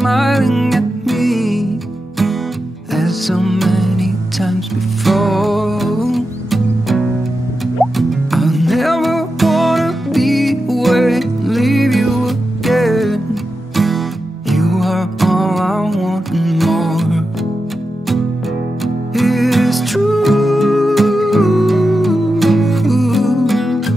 smiling at me as so many times before.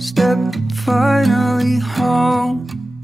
Step finally home.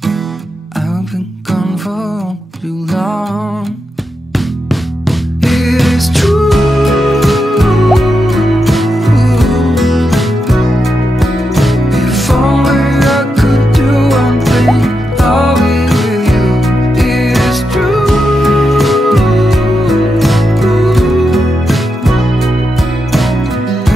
I've been gone for